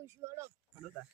દઉં છું હળો હડો તા.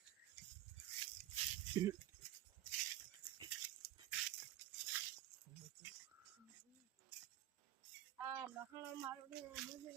આ લખણો મારો ને મને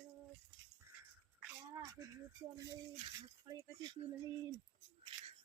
યાર આ દિવસે અમને મગફળી કશી શું નહીં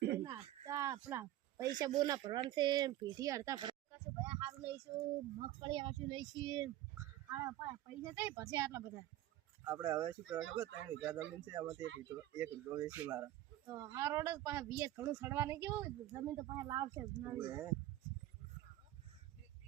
એના હતા આપણા પૈસા બોના ભરવાનું છે પેઢી અડતા ભરવાનું કશું ભયા સારું લઈશું મગફળી આવશું લઈશું આ પા- પૈસા થઈ પછી આટલા બધા આપણે હવે શું કરવાનું ખબર? ત્રણ વીઘા જમીન છે આમાંથી એક વીઘો એક વીઘો વેચી મારા. તો આ રોડ જ પાછા વીએ ઘણું સડવાનું કેવું જમીન તો પાછા લાવશે જ નવી. ઓવે.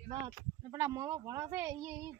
બસ ને પેલા મામા ભણો છે એ ઈ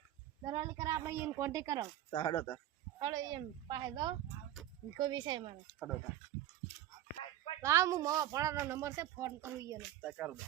દલાલી કરે આપણે એને કોન્ટેક કરો. તા હડો તા. ચાલો એમ પાસે દો વીકો વિષય મારે. હડો તા. હા હું મામા ભણાનો નંબર છે ફોન કરું એને. તા કર દો.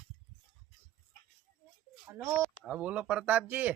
હલો. હા બોલો પ્રતાપજી.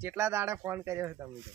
કેટલા દાડે ફોન કર્યો છે તમે તો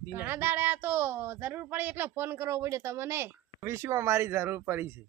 ઘણા દાડે આ તો જરૂર પડી એટલે ફોન કરવો પડ્યો તમને. વિશ્વમાં મારી જરૂર પડી છે.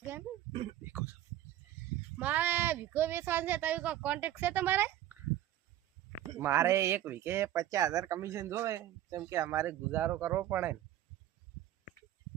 કેમ? મારે વિકો વેચવાનું છે તમે કોઈ કોન્ટેક્ટ છે તમારે? મારે એક વીકે પચાસ હજાર કમિશન જોવે કેમ કે અમારે ગુજારો કરવો પડે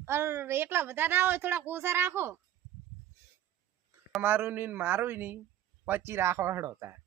અરે એટલા બધા ના હોય થોડા ઓછા રાખો. તમારું નહીં મારું નહીં પચી રાખો હડો તાર.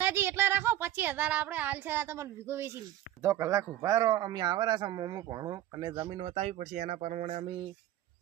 હજી એટલા રાખો પચીસ હજાર આપણે હાલ છે તમને ભીગો વેચી તો કલાક ઊભા રહો અમે આવેલા છે મોમો ભણો અને જમીન બતાવવી પડશે એના પ્રમાણે અમે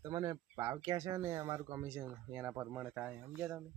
તમને ભાવ ક્યાં છે ને અમારું કમિશન એના પ્રમાણે થાય સમજ્યા તમે?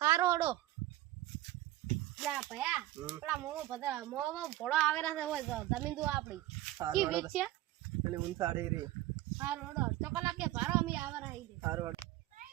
હારો હડો. લા ભયા પેલા મોમો બધા મોમો ભોળો આવેલા છે હોય તો જમીન તો આપણી. કી વેચ તા. છે પેલી ઊંચાડી રહી. હારો હડો. અડધો કલાકે ભારો અમે આવી દે હારું હડો.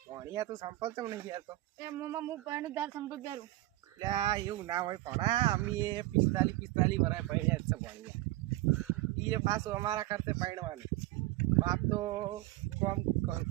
ભણ્યા તું સંપલ છે નહીં યાર તો. એ મોમો હું પાણી દાર સંપલ દારું એટલે એવું ના હોય પણ અમી એ પિસ્તાલીસ પિસ્તાલીસ વર્ષ ભણ્યા જ છે ભણ્યા. એ પાછું અમારા ખર્ચે ભણવાનું. બાપ તો કોમ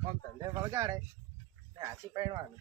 કોમ ધંધે વળગાડે ને હાથી ભણવાનું.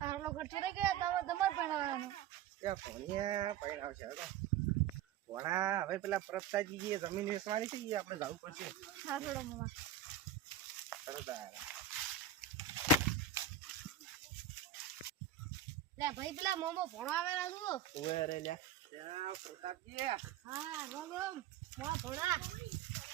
આટલો ખર્ચો રહી ગયા તમે તમારે ભણાવવાનો. ત્યાં ભણ્યા ભણાવશે હવે ભણા હવે પેલા પ્રતાજી જે જમીન વેચવાની છે એ આપણે જવું પડશે. હા થોડો લે ભાઈ પેલા મોમો ભણો આવેલા છું. ઓએ રે લે. હા રોમ રોમ. ભણા.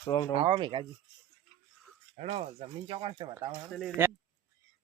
રોમ રોમ. આવો મેઘાજી હેડો જમીન ચોકણ છે બતાવો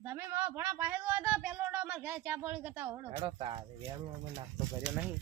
તમે ભણા પાસે જો તો પેલો ઓડો અમારે ઘરે ચા પાણી કરતા હોડો. હેડો તારે વેરમાં નાસ્તો કર્યો નહીં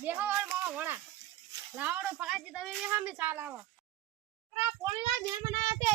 બેહો ઓર મોમો ભણા પકાજી તમે મે સામે ચાલ આવો. આ પોણી ના મહેમાન આયા છે.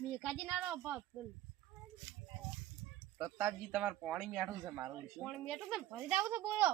મેઘાજી. ના લો બાપ પ્રતાપજી તમારે પાણી મીઠું છે મારું ઈશ્વર. પોણી ભરી જાવ તો બોલો.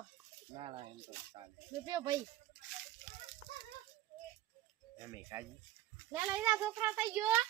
ના ના એમ તો ચાલે. રૂપિયો ભાઈ. એ મેઘાજી. લે લઈ જા છોકરા થઈ ગયો.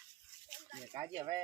મેઘાજી હવે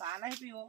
ચા નહીં પીવો.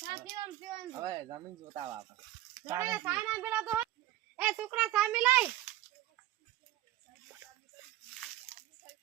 ચા પીવાનું પીવાનું હવે જમીન જોતા આવો આપણે. જોડે સા ના પેલા તો એ છોકરા સામે લાય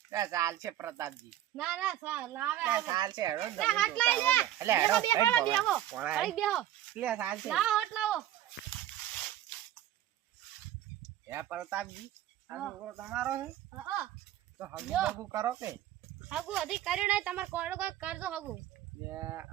ત્યાં ચાલ છે પ્રતાપજી. ના ના સા લાવે ત્યાં આવે. ચાલ છે હેડો લે, હાથ લઈ લે. એટલે બેહો, હેડો બેહો, હેડ બેહો. ભણા. કઈ બેહો. એટલે ચાલ છે. લાવો હટ લાવો. હે પ્રતાપજી આ હા. છોકરો તમારો છે હા તો હગું લ્યો. બગું કરો કે? હગુ અધિક કર્યું નહીં તમારે કોણ કોઈ કરજો હગુ. જે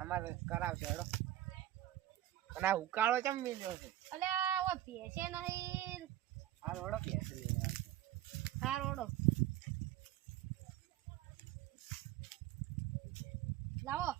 અમારે કરાવશે હેડો અને આ ઉકાળો ચમ મિલ્યો છે અલે ઓ પેસે નહીં આ રોડો પૈસે લઈને આવશે. હા રોડો લાવો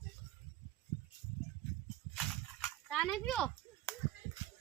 ચા નહીં પીઓ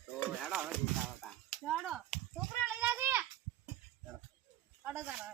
તો હેડો હવે જોતા આવતા લાડો છોકરા લઈ જાજે અડો તારા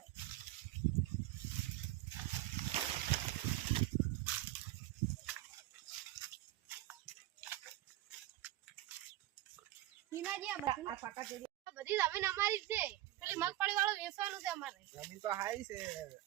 બધી જમીન અમારી છે. પેલી મગફળી વાળું વેચવાનું છે અમારે. જમીન તો હાઈ છે.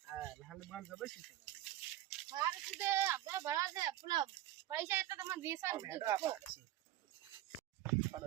આ જબરજસ્ત છે. મારે સીધે આપણે ભરા છે. પેલા પૈસા એટલે તમારે વેચવાનું આમ છે. હેડો આ પાકા છે.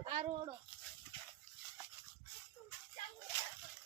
આ રોડો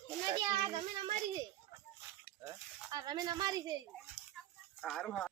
હિનાજી આ જમીન અમારી છે? આ જમીન અમારી છે. સારું હા.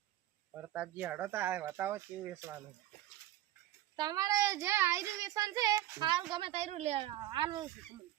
પ્રતાપજી હડો તો આ બતાવો કેવું વેચવાનું તમારે જે આયરું છે હાલ ગમે તૈરું લે હાલ છું તમને.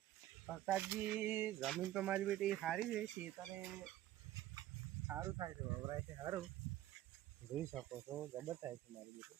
જમીન તો મારી બેટી સારી છે તને સારું થાય છે વવરાય છે સારું જોઈ શકો છો જબર થાય છે મારી બેટી.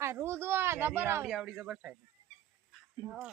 આ રૂ જો આ જબર આવડી આવડી જબર થાય છે. હા.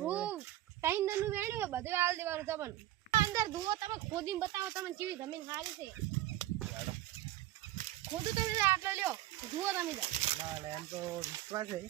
રૂ ટાઈમ દનું વેણ્યું બધું હાલ દેવાનું તમને. અંદર ધુઓ તમે ખોદીને બતાવો તમને કેવી જમીન સારી છે. ખોદું તમે આટલો લ્યો. જુઓ તમે તો. ના ના એમ તો વિશ્વાસ છે.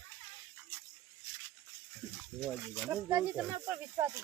પ્રતાપજી તમારા પર વિશ્વાસ છે.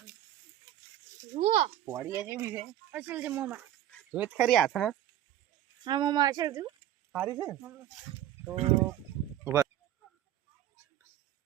જુઓ. પોળીયા જેવી છે. અસલ છે મોમાં. જોઈ જ ખરી હાથમાં આ મોમાં અસલ છું સારી છે તો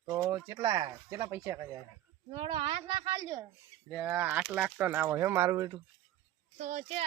તો કેટલા કેટલા પૈસા કર્યા નોડો આઠ લાખ આલજો. એટલે આઠ લાખ તો ના હોય મારું બેટું. તો છે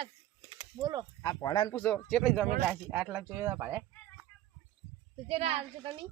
બોલો. આ ભણાને પૂછો કેટલી જમીન રાખી આઠ લાખ જોઈએ ભાડે તો કેટલા આલશો તમે?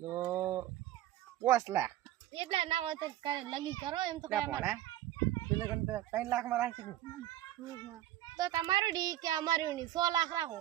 તો પાંચ લાખ. એટલા ના હોય તો કઈ લગી કરો એમ તો ભણા ત્રણ લાખમાં રાખી. તો તમારું ડી કે અમારું ની સો લાખ રાખો.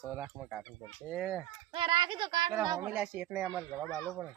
સો લાખમાં કાઢવું પડશે. તો રાખી. પેલા નાખો. મમ્મીલા અમારે જવાબ આલો પડે.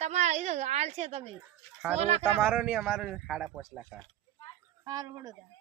તમારે એ તો આલ છે તમે લાખ તમારો નહીં અમારો સાડા પાંચ લાખ સારું પડો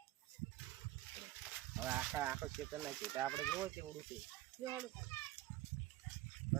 હવે આખા આખો ચેતન ના તો આપણે જોવો કેવડું છે.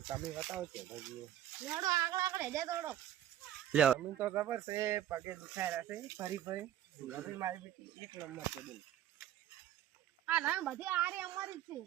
તમે બતાવો છે ભાઈ જોડો આગળ આગળ હેડે દોડો જમીન તો ખબર છે પગે દુખાયેલા છે ફરી ફરી. જમીન મારી બેટી એક નંબર છે બોલ. આ ના બધી આરી અમારી છે.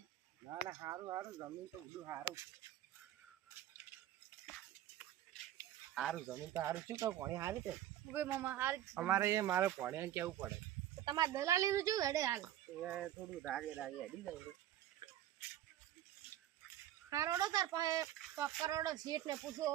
ના ના સારું સારું જમીન તો બધું સારું સારું જમીન તો સારું શું કહું પાણી સારી છે? અમારે એ મારે પાણી કેવું પડે? તમારે દલાલી નું શું હેડે હાલ થોડું રાગે રાગે હેડી જાય. હારોડો તાર પાસે કરોડો શેઠ ને પૂછો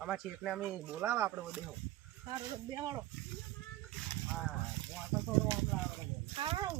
અમાર શેઠ ને અમે બોલાવા આપણે બધે. હારોડો બેવાડો હા હું આતો થોડો મેં. હારોડો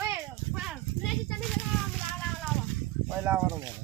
ઓય પા લેજી તમે લાવ લાવ લાવ લાવ કોઈ લાવવાનો મેં.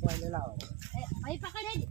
કોઈને લાવવાનો એ ભાઈ પકડે જ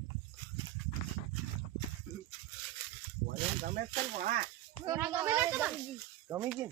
મને ગમે પણ હા ગમે તે ગઈ?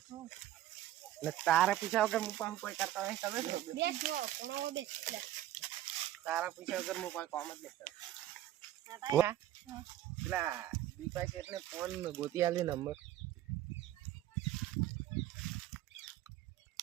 ને? તારા પૂછ્યા વગર હું કોઈ કરતા હોય તમે છે? બેસ નો કોનો બેસ લે. તારા પૂછ્યા વગર હું કોઈ કામ જ નહીં. પેલા દીપા એટલે ફોન ગોતી આલી નંબર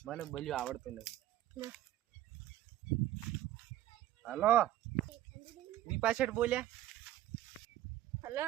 મને બોલ્યો આવડતું નથી. હલો? દીપા શેઠ બોલ્યા? હલો?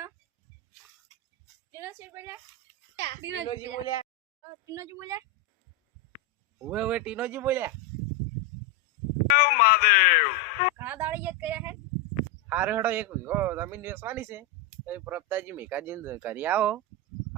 શેઠ બોલ્યા? ટીનોજી બોલ્યા. ટીનો જી બોલ્યા? હવે હવે ટીનોજી બોલ્યા. ઘણા દાડી યાદ કર્યા હે? હારે હડો એક વીઘો જમીન વેચવાની છે. તો એ મેકાજી કરી આવો.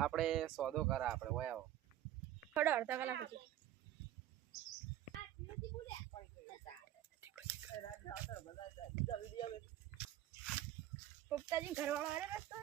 આપણે સોદો કરા આપણે હોય આવો. થોડો અડધા કલાક પછી. પ્રપ્તાજી ઘરવાળો આવે રસ્તો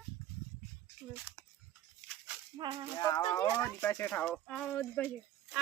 આવો આવો દીપા શેઠ આવો આવો.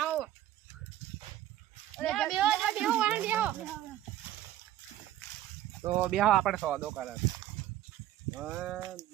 આવો તો બેહો આપણે સોદો કરે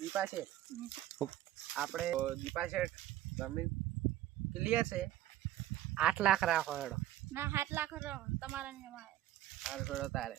દીપા શેઠ. આપણે દીપા શેઠ જમીન ક્લિયર છે. આઠ લાખ રાખો હેડો. ના હાથ લાખ તમારા ને અમારે હાલ હેડો તારે.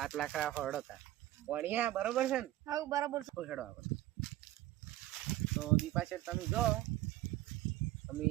આઠ લાખ રાખો હેડો તારે. વણિયા બરોબર છે ને? હા બરાબર છે. હેડો આપણે. તો દીપા શેઠ તમે જો. તમે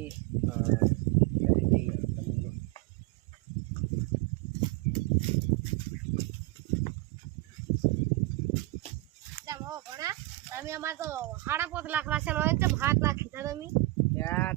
તમે. અમારે તો સાડા પાંચ લાખ રાખેલો હોય તો હાથ લાખ કીધા તમે.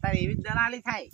તારે એવી જ દલાલી થાય.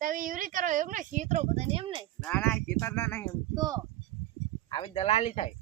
તમે એવી કરો એમ ને ક્ષેત્રો બધા એમ ને ના ના ખેતર ના નહીં તો? આવી દલાલી થાય.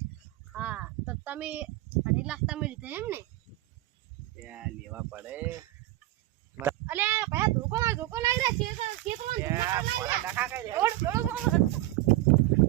હા તો તમે અઢી લાખ તમે લીધા એમ ને? ત્યાં લેવા પડે અલે ભાઈ ધોકો લાગ ધોકો લાગી રહ્યા છે ક્ષેત્રો ત્યાં ભોળા ડખા કરી દે. દોડ દોડ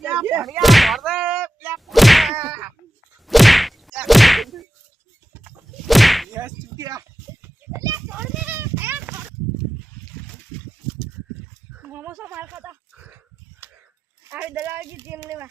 ત્યાં ભણ્યા, ભણ દે, ત્યાં ભણ્યા. Yes, ચૂક્યા. મોમો સો માર ખાતા આવી દલાલજી તેલ લેવા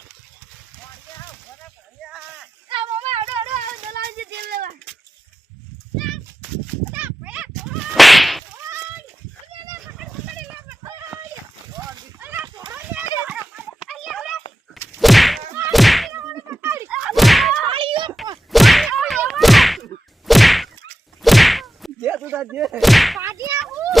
dia sudah dia. Tadi aku.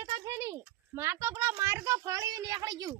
જતા છે નહીં. માર તો પેલા માર તો ફાળી નીકળી ગયું.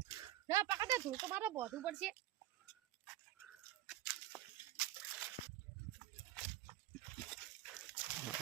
ના પાકા તો તો મારે બોધું પડશે.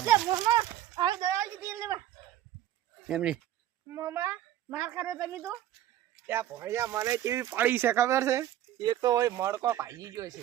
લે મમ્મા આ દયાજી દે લેવા. એમની મમ્મા માર ખારો તમે તો? ત્યાં ભણ્યા મને કેવી પડી છે ખબર છે? એક તો હોય મડકો ભાગી ગયો છે.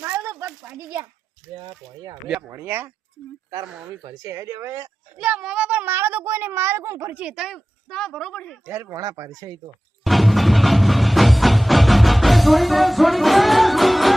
મારો તો પગ ભાજી ગયા. ભણ્યા ભણ્યા તાર મમ્મી ભરશે હેડ હવે. એટલે મમ્મી પણ મારે તો કોઈ નહીં મારે કોણ ભરશે? તમે તમે ભરો પડશે ત્યારે ભણા ભરશે એ તો? છોડી દે છોડી દે